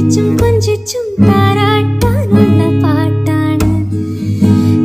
ചിരിച്ചും കൊഞ്ചിച്ചും താരാട്ടാനുള്ള പാട്ടാണ്.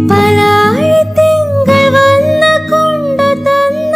പലാഴത്തിങ്കൾ വന്ന കൊണ്ടു തന്ന